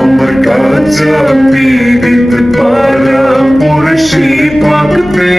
আমার কাঁচা পীড়িত পারা পুরুষি পাকতে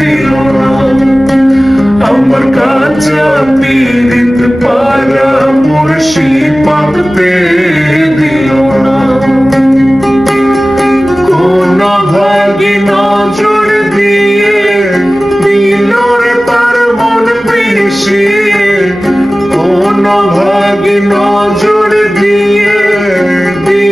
দিল না আমার কাঁচা পীড়িত পারা পুরুষি পাকতে দিল না কোন ভাগি নজর দিয়ে দিল রে তার মন পিছিয়ে কোন ভাগি নজর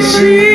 心。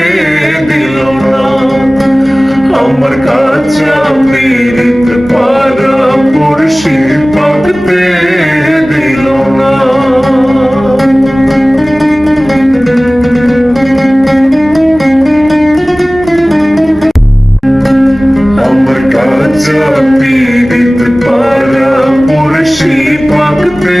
পীড়িত পারা পুরুষি পাকতে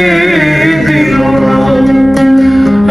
দিল না।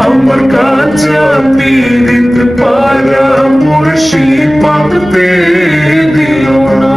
আমার কাঁচা পীড়িত পারা পুরুষি পাকতে দিল না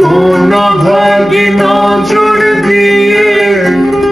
কোন ভাগি নজর দিয়ে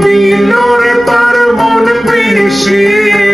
দিল রে তার মন পিছিয়ে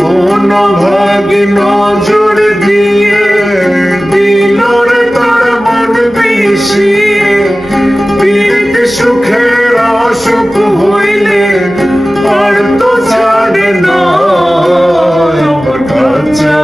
কোন পীড়িত সুখের অসুখ হইলে আর তো ছাড়ে না আমার কাঁচা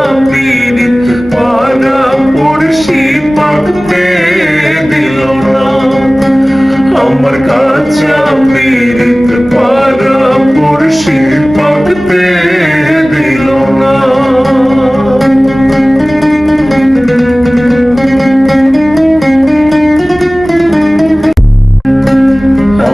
না। আমার কাঁচা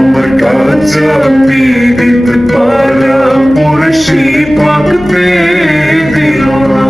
আমার কাঁচা পীড়িত পারা পুরুষি পাকতে দিল না।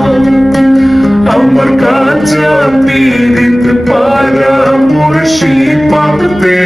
আমার কাঁচা পীড়িত পারা পুরুষি পাকতে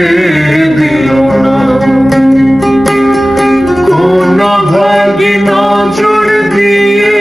দিল না। কোন ভাগি নজর দিয়ে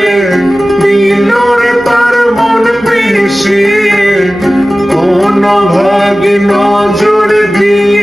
দিল তার মন পিছিয়ে কোন ভাগি নজর দিয়ে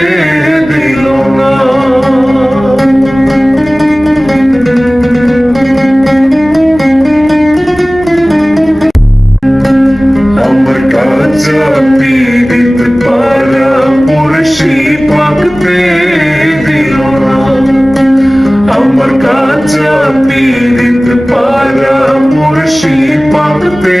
আমার কাঁচা পীড়িত পারা পুরুষি পাকতে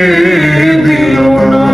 দিল না।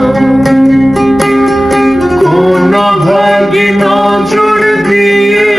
কোন ভাগি নজর দিয়ে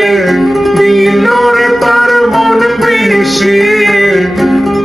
দিল রে তার মন পিছিয়ে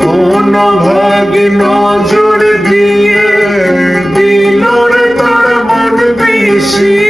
কোন ভাগি নজর দিয়ে দিল রে তার মন পিছিয়ে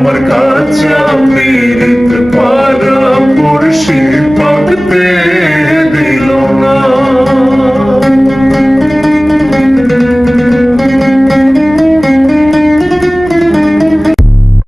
আমার কাঁচা